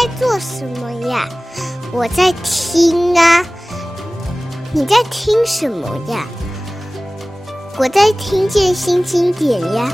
在做什么呀？我在听啊。你在听什么呀？我在听见新经典呀。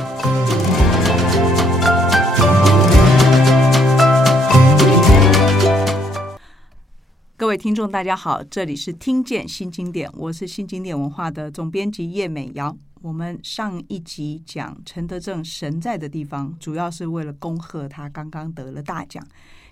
各位听众，大家好，这里是听见新经典，我是新经典文化的总编辑叶美瑶。我们上一集讲陈德正神在的地方，主要是为了恭贺他刚刚得了大奖。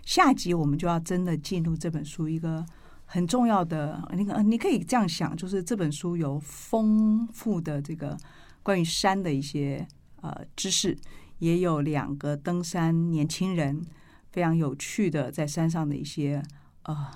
下集我们就要真的进入这本书一个很重要的，你可你可以这样想，就是这本书有丰富的这个关于山的一些呃知识，也有两个登山年轻人非常有趣的在山上的一些呃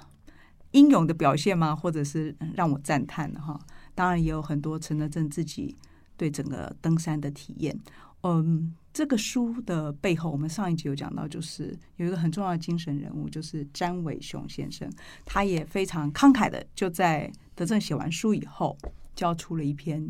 英勇的表现吗？或者是让我赞叹的哈。当然也有很多陈德正自己。对整个登山的体验，嗯，这个书的背后，我们上一集有讲到，就是有一个很重要的精神人物，就是詹伟雄先生，他也非常慷慨的，就在德正写完书以后，交出了一篇，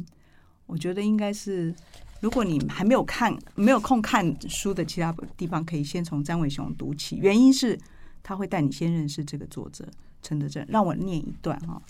我觉得应该是，如果你还没有看、没有空看书的其他地方，可以先从詹伟雄读起，原因是他会带你先认识这个作者陈德正。让我念一段哈，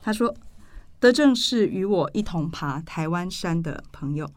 他说。德正是与我一同爬台湾山的朋友。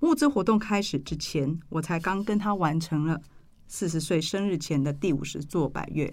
募资活动开始之前，我才刚跟他完成了四十岁生日前的第五十座百月。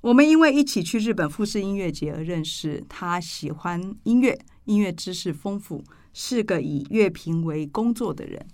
我们因为一起去日本富士音乐节而认识。他喜欢音乐，音乐知识丰富，是个以乐评为工作的人。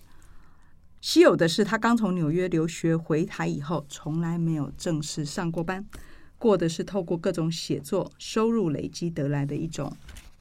稀有的是，他刚从纽约留学回台以后，从来没有正式上过班，过的是透过各种写作收入累积得来的一种。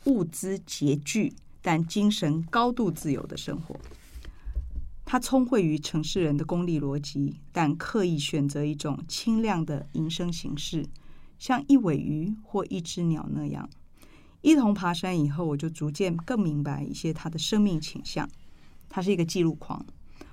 物资拮据，但精神高度自由的生活。他聪慧于城市人的功利逻辑，但刻意选择一种清亮的营生形式，像一尾鱼或一只鸟那样。一同爬山以后，我就逐渐更明白一些他的生命倾向。他是一个记录狂，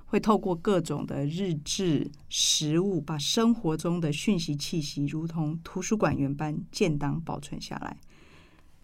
会透过各种的日志、食物，把生活中的讯息气息，如同图书馆员般建档保存下来。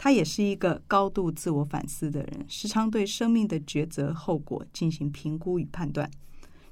他也是一个高度自我反思的人，时常对生命的抉择后果进行评估与判断，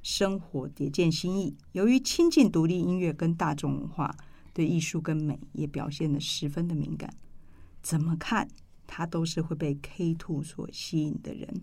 生活迭见新意。由于亲近独立音乐跟大众文化，对艺术跟美也表现得十分的敏感。怎么看他都是会被 K Two 所吸引的人。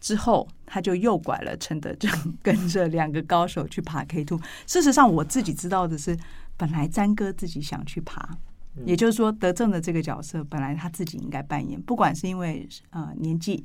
之后他就诱拐了陈德正，跟着两个高手去爬 K Two。事实上，我自己知道的是，本来詹哥自己想去爬。也就是说，德政的这个角色本来他自己应该扮演，不管是因为呃年纪、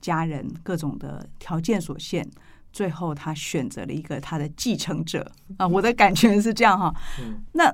家人各种的条件所限，最后他选择了一个他的继承者啊。我的感觉是这样哈。那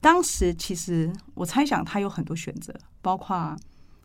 当时其实我猜想他有很多选择，包括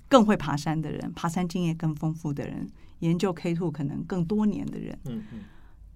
更会爬山的人、爬山经验更丰富的人、研究 K two 可能更多年的人。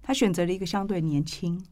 他选择了一个相对年轻。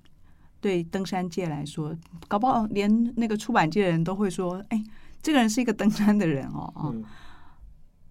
对登山界来说，搞不好连那个出版界的人都会说：“哎，这个人是一个登山的人哦。”哦，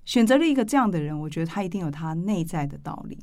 选择了一个这样的人，我觉得他一定有他内在的道理。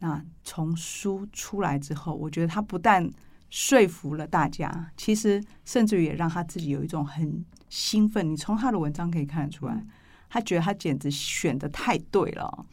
那从书出来之后，我觉得他不但说服了大家，其实甚至于也让他自己有一种很兴奋。你从他的文章可以看得出来，他觉得他简直选的太对了。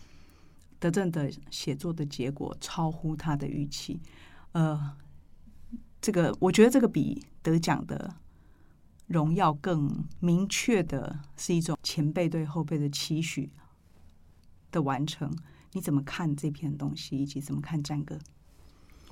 德正的写作的结果超乎他的预期，呃。这个我觉得这个比得奖的荣耀更明确的是一种前辈对后辈的期许的完成。你怎么看这篇东西，以及怎么看战歌？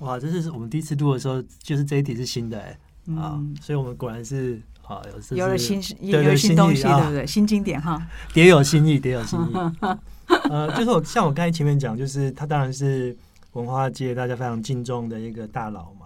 哇，这是我们第一次录的时候，就是这一题是新的嗯，所以我们果然是啊，有有了新有了新东西，对不对？新经典哈，别有新意，别有新意。呃，就是我像我刚才前面讲，就是他当然是文化界大家非常敬重的一个大佬嘛。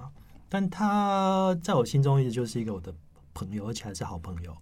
但他在我心中一直就是一个我的朋友，而且还是好朋友。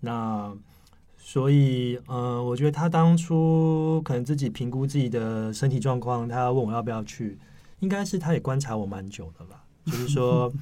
那所以，呃，我觉得他当初可能自己评估自己的身体状况，他问我要不要去，应该是他也观察我蛮久的吧。就是说，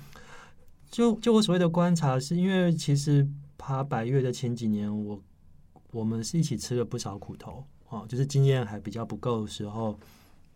就就我所谓的观察，是因为其实爬百越的前几年，我我们是一起吃了不少苦头啊，就是经验还比较不够的时候。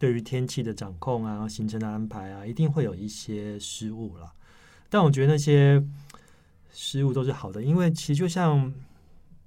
对于天气的掌控啊，行程的安排啊，一定会有一些失误啦。但我觉得那些失误都是好的，因为其实就像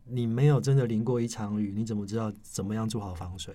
你没有真的淋过一场雨，你怎么知道怎么样做好防水？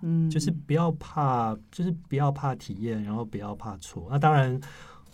嗯，就是不要怕，就是不要怕体验，然后不要怕错。那当然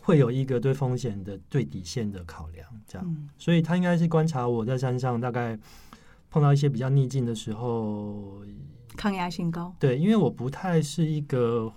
会有一个对风险的最底线的考量，这样。嗯、所以他应该是观察我在山上大概碰到一些比较逆境的时候，抗压性高。对，因为我不太是一个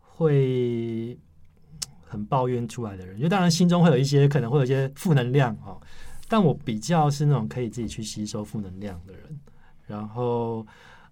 会很抱怨出来的人，因为当然心中会有一些可能会有一些负能量哦，但我比较是那种可以自己去吸收负能量的人，然后。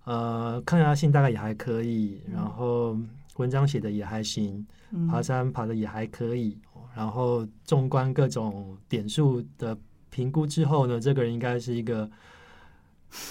呃，抗压性大概也还可以，然后文章写的也还行，嗯、爬山爬的也还可以，然后纵观各种点数的评估之后呢，这个人应该是一个，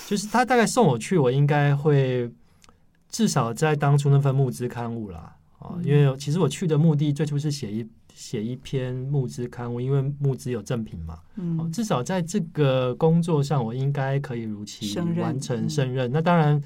就是他大概送我去，我应该会至少在当初那份募资刊物啦，啊、嗯，因为其实我去的目的最初是写一。写一篇募资刊物，因为募资有赠品嘛，嗯，至少在这个工作上，我应该可以如期完成胜任。那当然，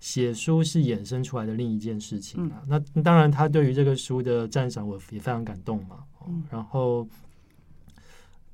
写书是衍生出来的另一件事情啊。嗯、那当然，他对于这个书的赞赏，我也非常感动嘛。嗯、然后，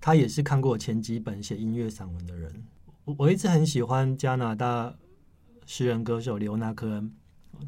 他也是看过我前几本写音乐散文的人。我我一直很喜欢加拿大诗人歌手李欧纳科恩，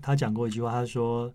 他讲过一句话，他说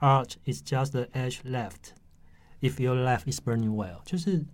：“Art is just the ash left。” If your life is burning well，就是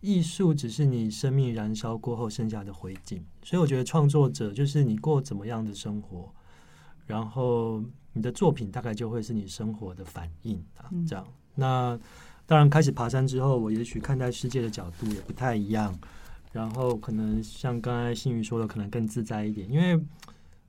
艺术只是你生命燃烧过后剩下的灰烬。所以我觉得创作者就是你过怎么样的生活，然后你的作品大概就会是你生活的反应啊。这样，那当然开始爬山之后，我也许看待世界的角度也不太一样。然后可能像刚才新宇说的，可能更自在一点。因为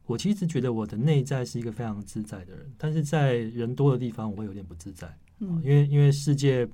我其实觉得我的内在是一个非常自在的人，但是在人多的地方，我会有点不自在。嗯，因为因为世界。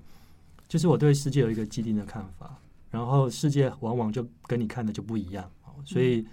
就是我对世界有一个既定的看法，然后世界往往就跟你看的就不一样，所以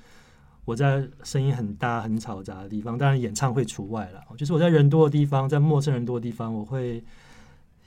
我在声音很大、很嘈杂的地方，当然演唱会除外了。就是我在人多的地方，在陌生人多的地方，我会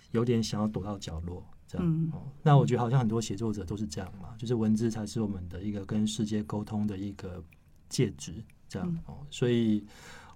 有点想要躲到角落，这样。嗯，那我觉得好像很多写作者都是这样嘛，就是文字才是我们的一个跟世界沟通的一个介质，这样。哦，所以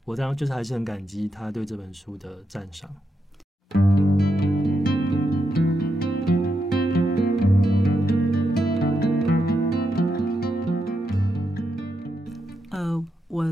我当然就是还是很感激他对这本书的赞赏。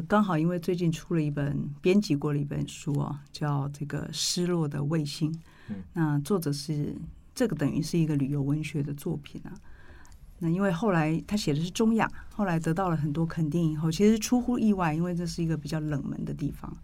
刚好因为最近出了一本编辑过了一本书啊，叫这个《失落的卫星》。嗯，那作者是这个等于是一个旅游文学的作品啊。那因为后来他写的是中亚，后来得到了很多肯定以后，其实出乎意外，因为这是一个比较冷门的地方。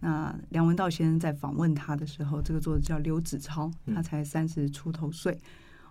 那梁文道先生在访问他的时候，这个作者叫刘子超，他才三十出头岁，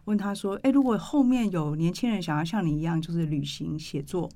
问他说：“哎，如果后面有年轻人想要像你一样，就是旅行写作？”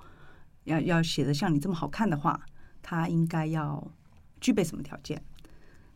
要要写的像你这么好看的话，他应该要具备什么条件？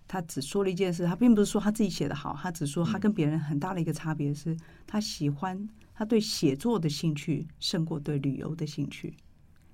他只说了一件事，他并不是说他自己写的好，他只说他跟别人很大的一个差别是，他喜欢他对写作的兴趣胜过对旅游的兴趣。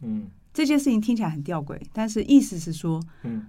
嗯，这件事情听起来很吊诡，但是意思是说，嗯，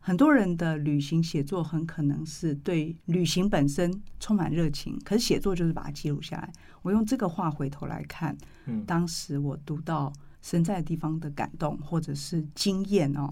很多人的旅行写作很可能是对旅行本身充满热情，可是写作就是把它记录下来。我用这个话回头来看，嗯，当时我读到。身在的地方的感动或者是经验哦，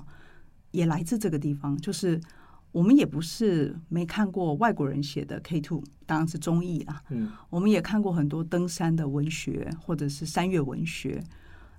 也来自这个地方。就是我们也不是没看过外国人写的 K two，当然是中译啊。嗯，我们也看过很多登山的文学或者是山岳文学。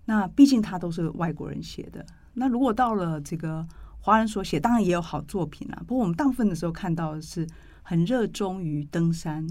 那毕竟它都是外国人写的。那如果到了这个华人所写，当然也有好作品啊。不过我们大部分的时候看到的是很热衷于登山，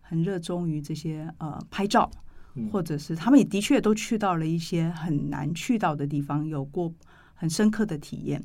很热衷于这些呃拍照。或者是他们也的确都去到了一些很难去到的地方，有过很深刻的体验。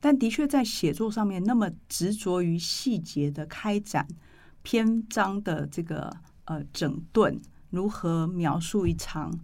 但的确在写作上面，那么执着于细节的开展、篇章的这个呃整顿，如何描述一场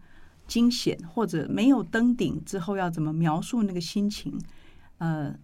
惊险，或者没有登顶之后要怎么描述那个心情？呃，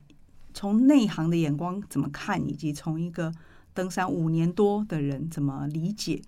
从内行的眼光怎么看，以及从一个登山五年多的人怎么理解？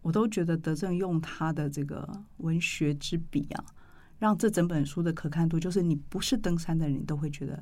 我都觉得德正用他的这个文学之笔啊，让这整本书的可看度，就是你不是登山的人，你都会觉得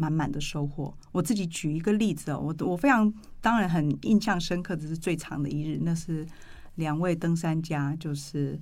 满满的收获。我自己举一个例子哦，我我非常当然很印象深刻的是最长的一日，那是两位登山家，就是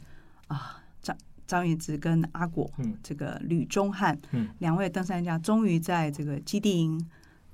啊张张元直跟阿果，嗯，这个吕忠汉，嗯，两位登山家终于在这个基地营。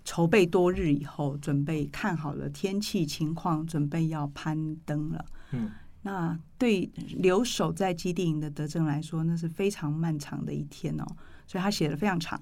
筹备多日以后，准备看好了天气情况，准备要攀登了。嗯，那对留守在基地营的德政来说，那是非常漫长的一天哦。所以他写的非常长。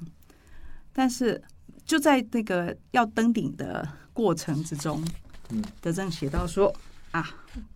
但是就在那个要登顶的过程之中，嗯，德正写到说啊，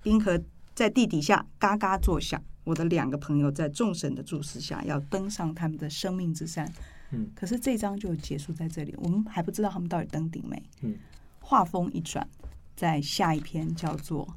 冰河在地底下嘎嘎作响，我的两个朋友在众神的注视下要登上他们的生命之山。嗯，可是这章就结束在这里，我们还不知道他们到底登顶没。嗯，画风一转，在下一篇叫做。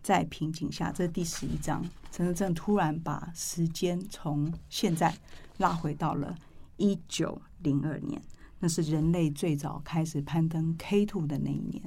在瓶颈下，这是第十一章。陈德正突然把时间从现在拉回到了一九零二年，那是人类最早开始攀登 K two 的那一年。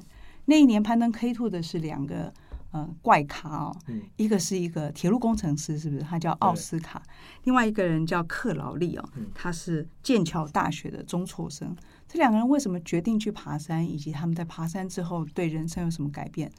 那一年攀登 K two 的是两个呃怪咖哦，嗯、一个是一个铁路工程师，是不是？他叫奥斯卡。另外一个人叫克劳利哦，他是剑桥大学的中辍生。这两个人为什么决定去爬山，以及他们在爬山之后对人生有什么改变？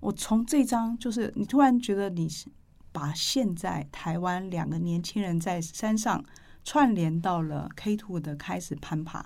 我从这张就是你突然觉得你把现在台湾两个年轻人在山上串联到了 K two 的开始攀爬，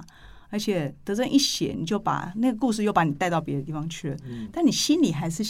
而且德正一写，你就把那个故事又把你带到别的地方去了。嗯，但你心里还是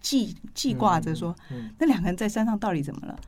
记记挂着说，那两个人在山上到底怎么了？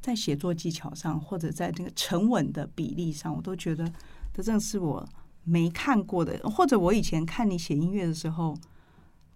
在写作技巧上，或者在那个沉稳的比例上，我都觉得德正是我没看过的，或者我以前看你写音乐的时候。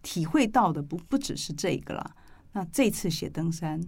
体会到的不不只是这个了。那这次写登山，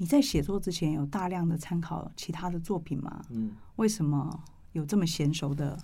你在写作之前有大量的参考其他的作品吗？嗯，为什么有这么娴熟的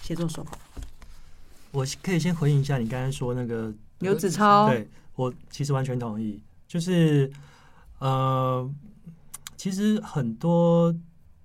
写作手法？我可以先回应一下你刚才说那个刘子超，对，我其实完全同意。就是呃，其实很多，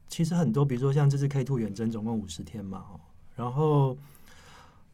其实很多，比如说像这次 K Two 远征总共五十天嘛，然后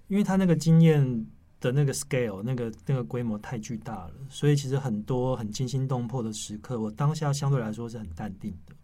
因为他那个经验。的那个 scale，那个那个规模太巨大了，所以其实很多很惊心动魄的时刻，我当下相对来说是很淡定的。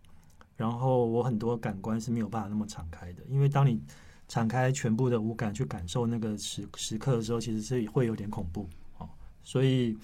然后我很多感官是没有办法那么敞开的，因为当你敞开全部的五感去感受那个时时刻的时候，其实是会有点恐怖哦。所以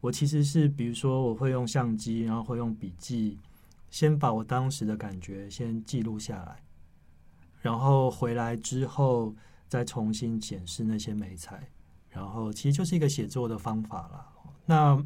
我其实是比如说我会用相机，然后会用笔记，先把我当时的感觉先记录下来，然后回来之后再重新检视那些美材。然后其实就是一个写作的方法啦。那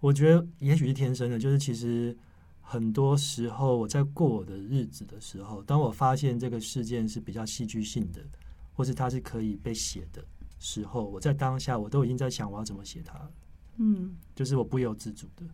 我觉得也许是天生的，就是其实很多时候我在过我的日子的时候，当我发现这个事件是比较戏剧性的，或是它是可以被写的时候，我在当下我都已经在想我要怎么写它。嗯，就是我不由自主的。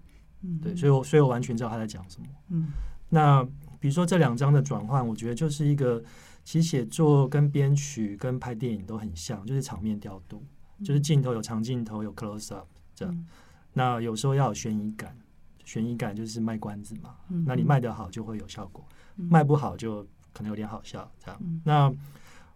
嗯，对，所以我所以我完全知道他在讲什么。嗯，那比如说这两张的转换，我觉得就是一个。其实写作跟编曲跟拍电影都很像，就是场面调度，就是镜头有长镜头有 close up 这样。那有时候要有悬疑感，悬疑感就是卖关子嘛。那你卖得好就会有效果，卖不好就可能有点好笑这样。那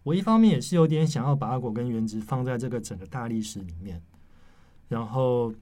我一方面也是有点想要把阿果跟原子放在这个整个大历史里面，然后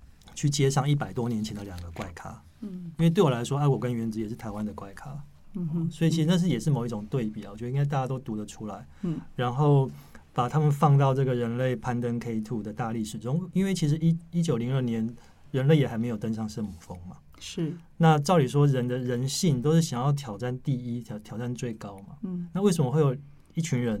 去接上一百多年前的两个怪咖。嗯，因为对我来说，阿果跟原子也是台湾的怪咖。嗯哼，所以其实那是也是某一种对比啊，我觉得应该大家都读得出来。嗯，然后把他们放到这个人类攀登 K two 的大历史中，因为其实一一九零二年人类也还没有登上圣母峰嘛。是。那照理说，人的人性都是想要挑战第一，挑挑战最高嘛。嗯。那为什么会有一群人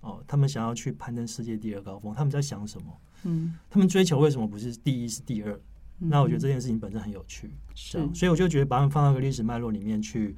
哦，他们想要去攀登世界第二高峰？他们在想什么？嗯。他们追求为什么不是第一是第二？嗯。那我觉得这件事情本身很有趣。是。所以我就觉得把他们放到一个历史脉络里面去。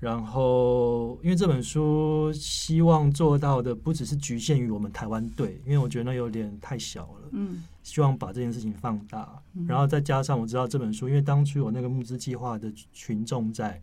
然后，因为这本书希望做到的不只是局限于我们台湾队，因为我觉得那有点太小了。嗯，希望把这件事情放大，然后再加上我知道这本书，因为当初有那个募资计划的群众在，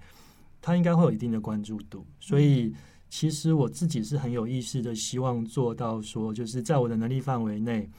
他应该会有一定的关注度，所以其实我自己是很有意识的，希望做到说，就是在我的能力范围内，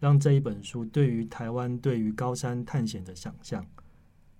让这一本书对于台湾对于高山探险的想象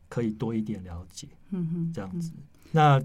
可以多一点了解。嗯哼，这样子。那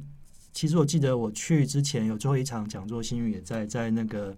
其实我记得我去之前有最后一场讲座，新宇也在在那个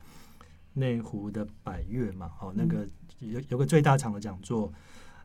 内湖的百悦嘛，哦，那个有有个最大场的讲座。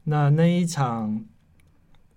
那那一场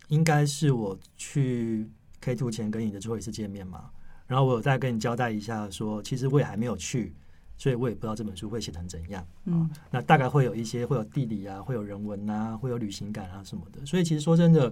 应该是我去 K two 前跟你的最后一次见面嘛。然后我有再跟你交代一下，说其实我也还没有去，所以我也不知道这本书会写成怎样。嗯，那大概会有一些会有地理啊，会有人文啊，会有旅行感啊什么的。所以其实说真的。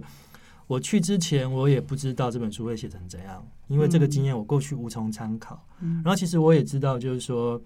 我去之前，我也不知道这本书会写成怎样，因为这个经验我过去无从参考。然后其实我也知道，就是说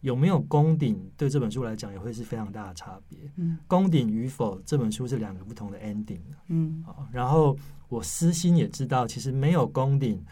有没有攻顶，对这本书来讲也会是非常大的差别。攻顶与否，这本书是两个不同的 ending。嗯，然后我私心也知道，其实没有攻顶，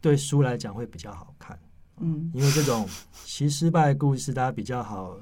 对书来讲会比较好看。嗯，因为这种其实失败的故事，大家比较好。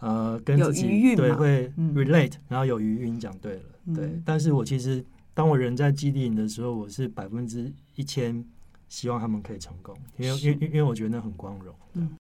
呃跟自己对会 relate，、嗯、然后有余韵讲对了，对。嗯、但是我其实当我人在基地营的时候，我是百分之一千希望他们可以成功，因为因为因为我觉得那很光荣。嗯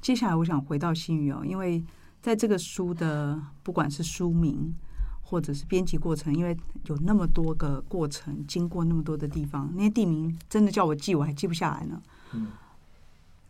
接下来我想回到新语哦，因为在这个书的不管是书名或者是编辑过程，因为有那么多个过程，经过那么多的地方，那些地名真的叫我记，我还记不下来呢。嗯，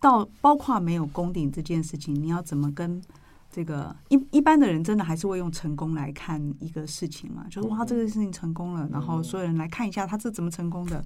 到包括没有攻顶这件事情，你要怎么跟这个一一般的人，真的还是会用成功来看一个事情嘛？就是哇，这个事情成功了，然后所有人来看一下他是怎么成功的。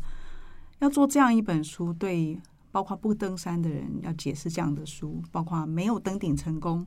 要做这样一本书，对。包括不登山的人要解释这样的书，包括没有登顶成功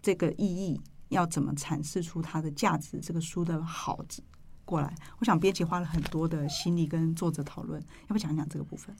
这个意义要怎么阐释出它的价值，这个书的好过来。我想编辑花了很多的心力跟作者讨论，要不讲一讲这个部分？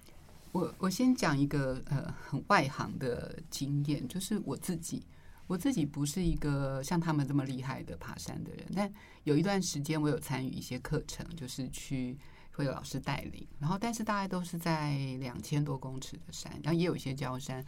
我我先讲一个呃很外行的经验，就是我自己，我自己不是一个像他们这么厉害的爬山的人，但有一段时间我有参与一些课程，就是去。会有老师带领，然后但是大概都是在两千多公尺的山，然后也有一些焦山。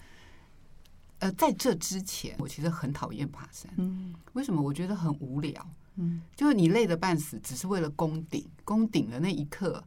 呃，在这之前，我其实很讨厌爬山。嗯，为什么？我觉得很无聊。嗯，就是你累得半死，只是为了攻顶，攻顶的那一刻，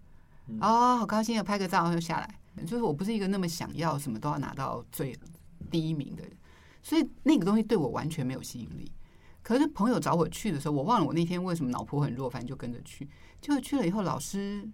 哦，好高兴啊，拍个照就下来。就是我不是一个那么想要什么都要拿到最第一名的人，所以那个东西对我完全没有吸引力。可是朋友找我去的时候，我忘了我那天为什么脑波很弱，反正就跟着去。结果去了以后，老师。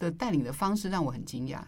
的带领的方式让我很惊讶。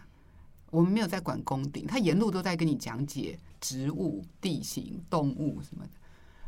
我们没有在管宫顶，他沿路都在跟你讲解植物、地形、动物什么的。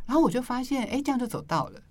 然后我就发现，哎，这样就走到了。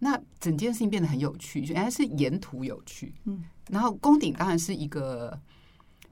那整件事情变得很有趣，原来是沿途有趣。嗯，然后宫顶当然是一个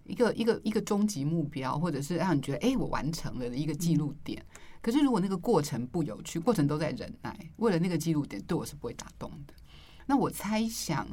一个一个一个终极目标，或者是让你觉得，哎，我完成了的一个记录点。可是如果那个过程不有趣，过程都在忍耐，为了那个记录点，对我是不会打动的。那我猜想。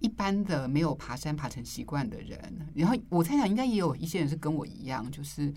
一般的没有爬山爬成习惯的人，然后我猜想应该也有一些人是跟我一样，就是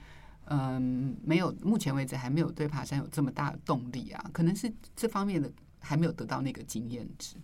嗯，没有目前为止还没有对爬山有这么大的动力啊，可能是这方面的还没有得到那个经验值。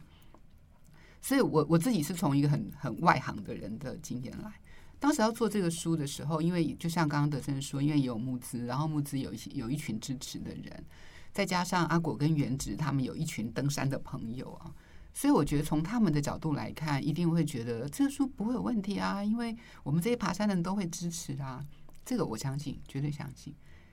所以我我自己是从一个很很外行的人的经验来，当时要做这个书的时候，因为就像刚刚德正说，因为有募资，然后募资有一些有一群支持的人，再加上阿果跟原植他们有一群登山的朋友啊。所以我觉得从他们的角度来看，一定会觉得这个书不会有问题啊，因为我们这些爬山的人都会支持啊，这个我相信，绝对相信。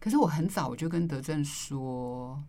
可是我很早我就跟德正说，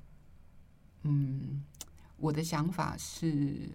嗯，我的想法是，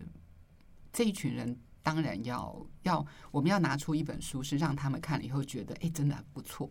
这一群人当然要要，我们要拿出一本书，是让他们看了以后觉得，哎，真的很不错。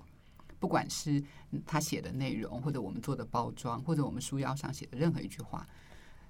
不管是他写的内容，或者我们做的包装，或者我们书腰上写的任何一句话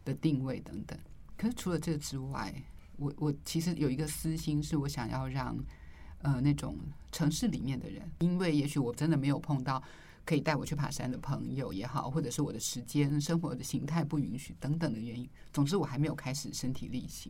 的定位等等。可是除了这个之外，我我其实有一个私心，是我想要让呃那种城市里面的人，因为也许我真的没有碰到可以带我去爬山的朋友也好，或者是我的时间、生活的形态不允许等等的原因，总之我还没有开始身体力行。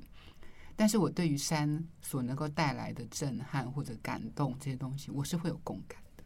但是我对于山所能够带来的震撼或者感动这些东西，我是会有共感的。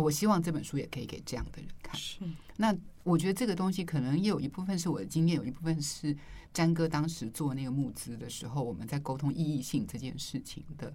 我希望这本书也可以给这样的人看。是，那我觉得这个东西可能也有一部分是我的经验，有一部分是。詹哥当时做那个募资的时候，我们在沟通意义性这件事情的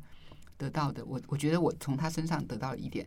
得到的，我我觉得我从他身上得到了一点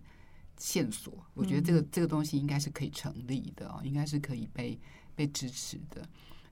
线索。我觉得这个这个东西应该是可以成立的哦，应该是可以被被支持的。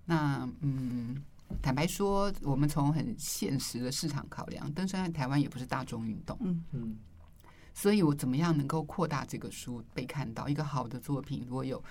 那嗯，坦白说，我们从很现实的市场考量，登山在台湾也不是大众运动，嗯嗯，所以我怎么样能够扩大这个书被看到？一个好的作品，如果有。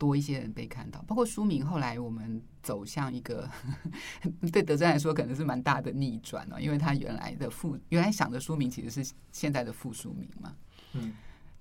多一些人被看到，包括书名。后来我们走向一个 对德珍来说可能是蛮大的逆转哦，因为他原来的副原来想的书名其实是现在的副书名嘛。嗯，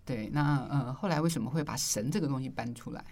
对。那呃，后来为什么会把神这个东西搬出来？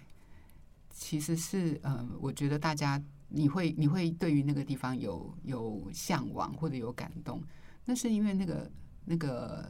其实是呃，我觉得大家你会你会对于那个地方有有向往或者有感动，那是因为那个那个。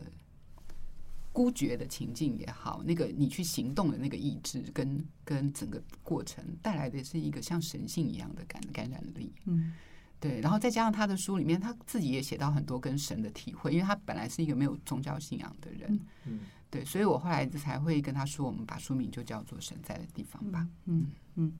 孤绝的情境也好，那个你去行动的那个意志跟跟整个过程带来的是一个像神性一样的感感染力，嗯，对。然后再加上他的书里面，他自己也写到很多跟神的体会，因为他本来是一个没有宗教信仰的人，嗯，对。所以我后来才会跟他说，我们把书名就叫做《神在的地方》吧，嗯嗯。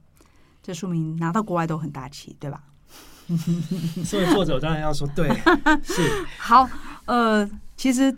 这书名拿到国外都很大气，对吧？作为作者，我当然要说对，是好。呃，其实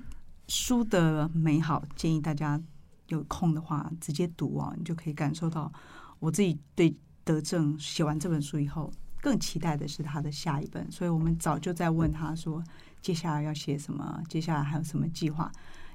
书的美好，建议大家有空的话直接读啊，你就可以感受到。我自己对德正写完这本书以后，更期待的是他的下一本，所以我们早就在问他说，接下来要写什么，接下来还有什么计划？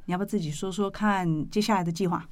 你要不要自己说说看接下来的计划？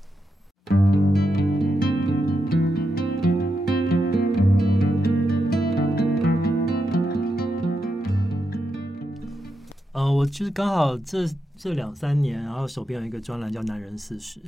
呃，我就是刚好这这两三年，然后手边有一个专栏叫《男人四十》。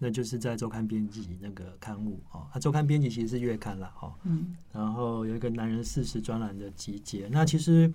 那就是在周刊编辑那个刊物啊，它周刊编辑其实是月刊了哦，嗯，然后有一个男人四十专栏的集结。那其实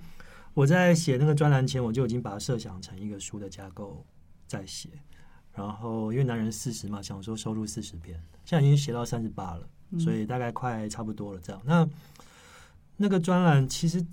我在写那个专栏前，我就已经把它设想成一个书的架构在写。然后因为男人四十嘛，想说收录四十篇，现在已经写到三十八了，所以大概快差不多了这样。那那个专栏其实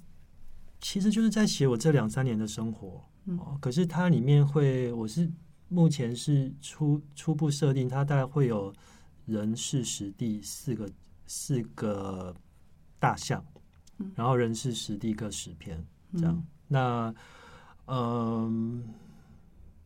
其实就是在写我这两三年的生活，哦，可是它里面会我是。目前是初初步设定，它大概会有人事实地四个四个大项，然后人事实地各十篇这样。嗯、那嗯，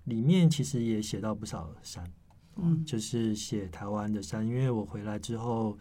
里面其实也写到不少山，嗯，就是写台湾的山，因为我回来之后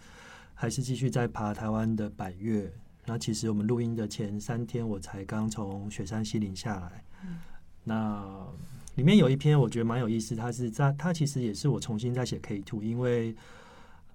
还是继续在爬台湾的百岳。然后其实我们录音的前三天，我才刚从雪山西岭下来，嗯、那。里面有一篇我觉得蛮有意思，它是在它其实也是我重新在写 K two，因为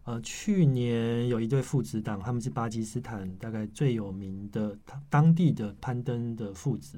呃去年有一对父子档，他们是巴基斯坦大概最有名的当地的攀登的父子，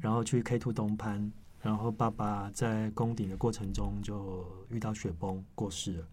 然后去 K two 东攀，然后爸爸在攻顶的过程中就遇到雪崩过世了，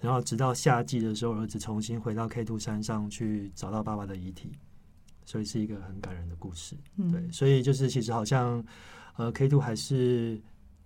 然后直到夏季的时候，儿子重新回到 K two 山上去找到爸爸的遗体，所以是一个很感人的故事，对，所以就是其实好像。呃，K two 还是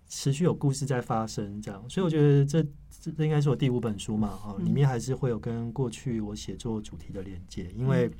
持续有故事在发生，这样，所以我觉得这这应该是我第五本书嘛，哦，里面还是会有跟过去我写作主题的连接。因为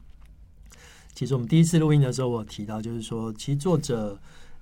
其实我们第一次录音的时候，我提到就是说，其实作者，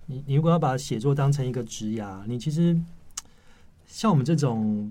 你你如果要把写作当成一个职涯，你其实像我们这种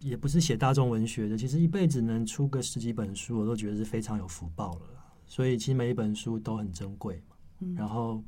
也不是写大众文学的，其实一辈子能出个十几本书，我都觉得是非常有福报了。所以其实每一本书都很珍贵嘛，然后。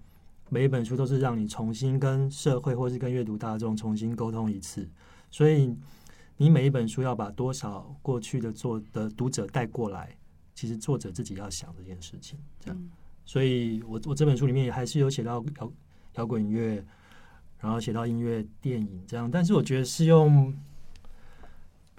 每一本书都是让你重新跟社会或是跟阅读大众重新沟通一次，所以你每一本书要把多少过去的作的读者带过来，其实作者自己要想这件事情。这样，所以我我这本书里面也还是有写到摇摇滚乐，然后写到音乐、电影这样，但是我觉得是用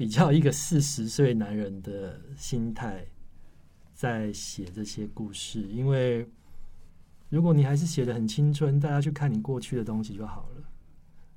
比较一个四十岁男人的心态在写这些故事，因为。如果你还是写的很青春，大家去看你过去的东西就好了。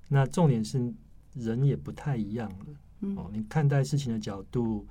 那重点是人也不太一样了，哦，你看待事情的角度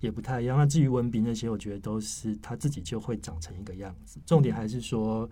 也不太一样。那至于文笔那些，我觉得都是他自己就会长成一个样子。重点还是说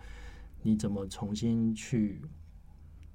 你怎么重新去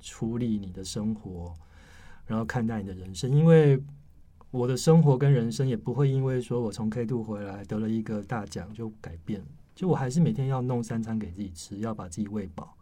处理你的生活，然后看待你的人生。因为我的生活跟人生也不会因为说我从 K two 回来得了一个大奖就改变。就我还是每天要弄三餐给自己吃，要把自己喂饱，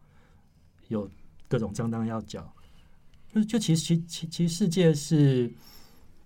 有各种账单要缴。就就其实其其其实世界是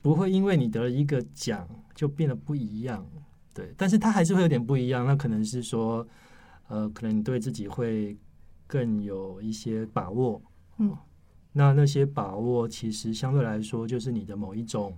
不会因为你得了一个奖就变得不一样，对。但是它还是会有点不一样。那可能是说，呃，可能你对自己会更有一些把握。嗯。那那些把握其实相对来说就是你的某一种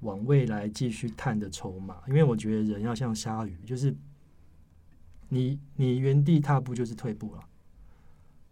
往未来继续探的筹码。因为我觉得人要像鲨鱼，就是。你你原地踏步就是退步了，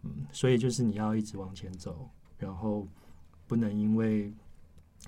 嗯，所以就是你要一直往前走，然后不能因为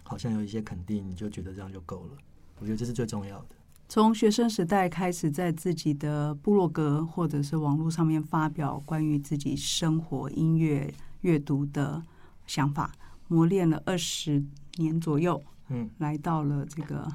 好像有一些肯定，你就觉得这样就够了。我觉得这是最重要的。从学生时代开始，在自己的部落格或者是网络上面发表关于自己生活、音乐、阅读的想法，磨练了二十年左右，嗯，来到了这个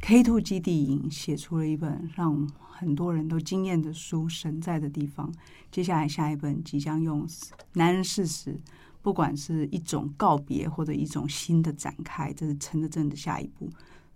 K Two 基地营，写出了一本让很多人都惊艳的书《神在的地方》，接下来下一本即将用男人事实，不管是一种告别或者一种新的展开，这是陈德正的下一步。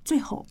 最后，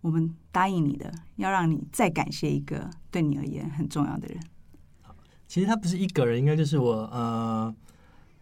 我们答应你的，要让你再感谢一个对你而言很重要的人。其实他不是一个人，应该就是我。呃，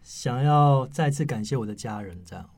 想要再次感谢我的家人，这样。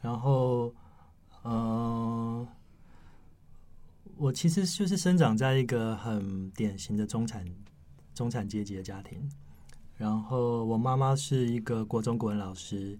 然后，嗯、呃。我其实就是生长在一个很典型的中产中产阶级的家庭，然后我妈妈是一个国中国文老师，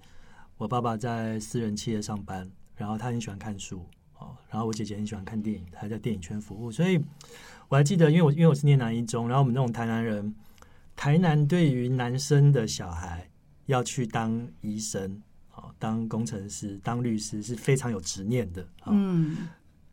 我爸爸在私人企业上班，然后他很喜欢看书哦，然后我姐姐很喜欢看电影，还在电影圈服务，所以我还记得，因为我因为我是念南一中，然后我们那种台南人，台南对于男生的小孩要去当医生。当工程师、当律师是非常有执念的。嗯，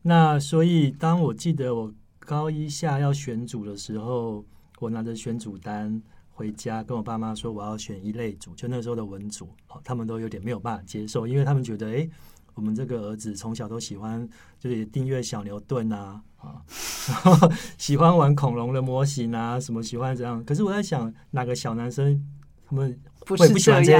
那所以当我记得我高一下要选组的时候，我拿着选组单回家，跟我爸妈说我要选一类组，就那时候的文组。他们都有点没有办法接受，因为他们觉得，哎，我们这个儿子从小都喜欢就是订阅小牛顿啊，啊，然后喜欢玩恐龙的模型啊，什么喜欢这样。可是我在想，哪个小男生他们会不喜欢这些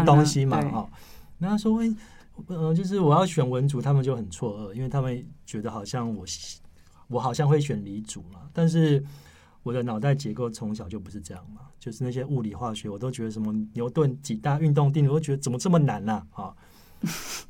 东西嘛？哈。那他说：“喂，呃，就是我要选文组，他们就很错愕，因为他们觉得好像我我好像会选理组嘛。但是我的脑袋结构从小就不是这样嘛，就是那些物理化学，我都觉得什么牛顿几大运动定律，我都觉得怎么这么难呢？啊，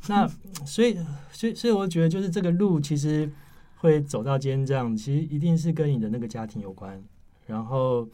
那 所以，所以，所以，我觉得就是这个路其实会走到今天这样，其实一定是跟你的那个家庭有关。然后，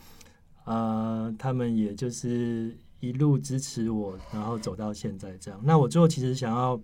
呃，他们也就是。”一路支持我，然后走到现在这样。那我最后其实想要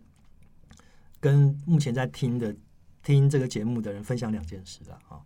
跟目前在听的听这个节目的人分享两件事了啊。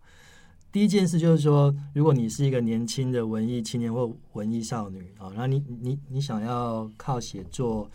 第一件事就是说，如果你是一个年轻的文艺青年或文艺少女啊，然后你你你想要靠写作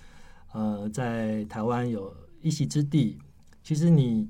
呃在台湾有一席之地，其实你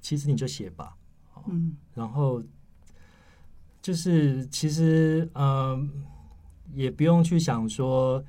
其实你就写吧，嗯，然后就是其实嗯。呃也不用去想说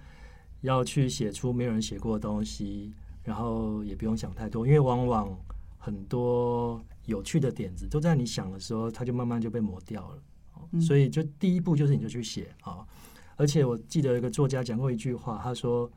要去写出没有人写过的东西，然后也不用想太多，因为往往很多有趣的点子都在你想的时候，它就慢慢就被磨掉了。嗯、所以，就第一步就是你就去写啊！而且我记得有一个作家讲过一句话，他说：“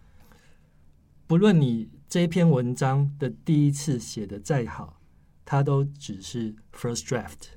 不论你这一篇文章的第一次写的再好，它都只是 first draft。”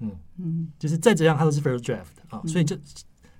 嗯嗯，就是再怎样，它都是 first draft 啊！所以就。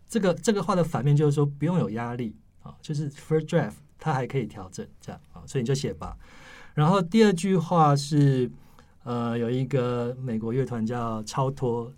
这个这个话的反面就是说不用有压力啊，就是 first draft 它还可以调整这样啊，所以你就写吧。然后第二句话是呃有一个美国乐团叫超脱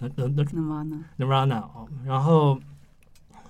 ，Nirvana 哦，然后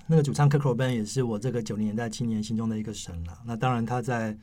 那个主唱 Kurt Cobain 也是我这个九零年代青年心中的一个神了。那当然他在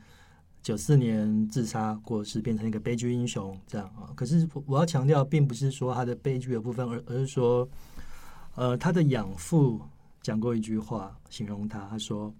九四年自杀过世，变成一个悲剧英雄这样啊。可是我要强调，并不是说他的悲剧的部分，而而是说。呃，他的养父讲过一句话，形容他，他说：“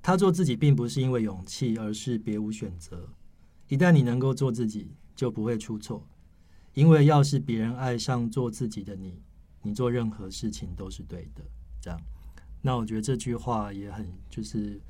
他做自己并不是因为勇气，而是别无选择。一旦你能够做自己，就不会出错。因为要是别人爱上做自己的你，你做任何事情都是对的。”这样，那我觉得这句话也很，就是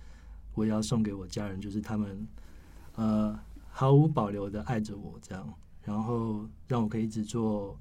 我要送给我家人，就是他们呃毫无保留的爱着我，这样，然后让我可以一直做。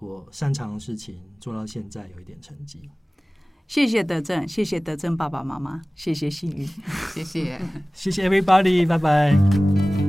我擅长的事情做到现在有一点成绩，谢谢德正，谢谢德正爸爸妈妈，谢谢幸运，谢谢，谢谢 everybody，拜拜。